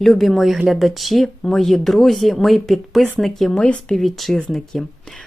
Любі мої глядачі, мої друзі, мої підписники, мої співвітчизники.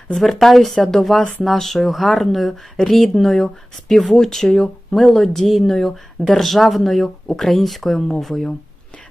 Звертаюся до вас нашою гарною, рідною, співучою, мелодійною, державною українською мовою.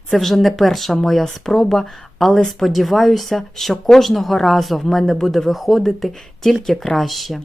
Це вже не перша моя спроба, але сподіваюся, що кожного разу в мене буде виходити тільки краще.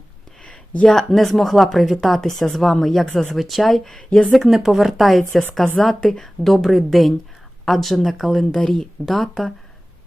Я не змогла привітатися з вами, як зазвичай, язик не повертається сказати добрий день, адже на календарі дата,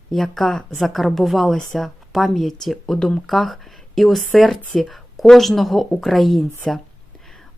яка закарбувалася в пам'яті, у думках і у серці кожного українця.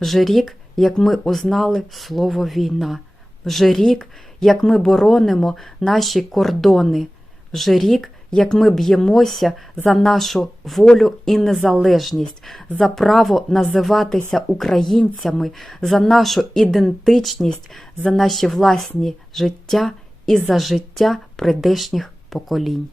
Вже рік, як ми узнали слово війна, вже рік, як ми боронимо наші кордони, вже рік, як ми б'ємося за нашу волю і незалежність, за право називатися українцями, за нашу ідентичність, за наші власні життя і за життя прийдешніх поколінь.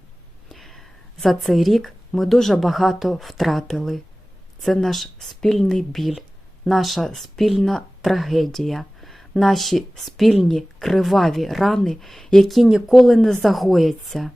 За цей рік ми дуже багато втратили. Це наш спільний біль, наша спільна трагедія, наші спільні криваві рани, які ніколи не загояться.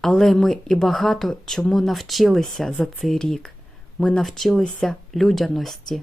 Але ми і багато чому навчилися за цей рік. Ми навчилися людяності,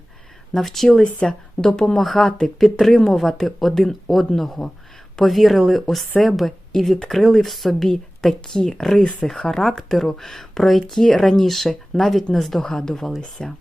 навчилися допомагати, підтримувати один одного, повірили у себе і відкрили в собі такі риси характеру, про які раніше навіть не здогадувалися.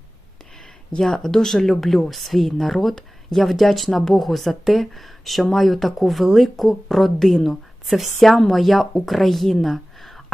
Я дуже люблю свій народ, я вдячна Богу за те, що маю таку велику родину. Це вся моя Україна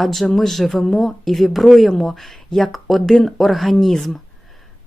адже ми живемо і вібруємо як один організм.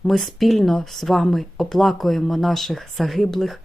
Ми спільно з вами оплакуємо наших загиблих,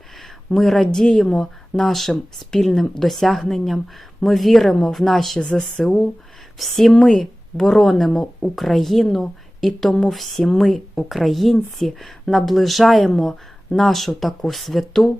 ми радіємо нашим спільним досягненням, ми віримо в наші ЗСУ, всі ми боронимо Україну, і тому всі ми, українці, наближаємо нашу таку святу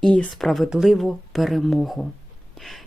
і справедливу перемогу.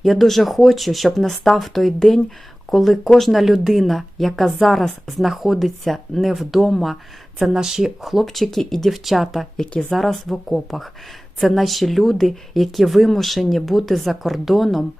Я дуже хочу, щоб настав той день, коли кожна людина, яка зараз знаходиться не вдома, це наші хлопчики і дівчата, які зараз в окопах, це наші люди, які вимушені бути за кордоном,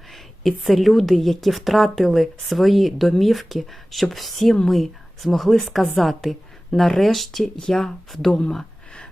і це люди, які втратили свої домівки, щоб всі ми змогли сказати: нарешті я вдома,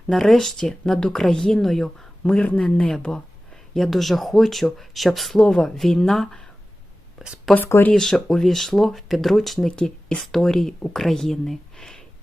нарешті над Україною мирне небо. Я дуже хочу, щоб слово війна поскоріше увійшло в підручники історії України,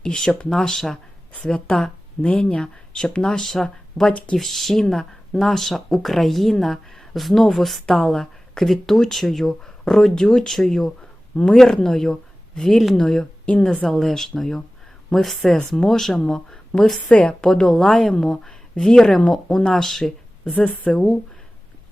і щоб наша свята неня, щоб наша батьківщина, наша Україна знову стала квітучою, родючою, мирною, вільною і незалежною. Ми все зможемо, ми все подолаємо, віримо у наші ЗСУ.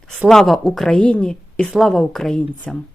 Слава Україні і слава українцям!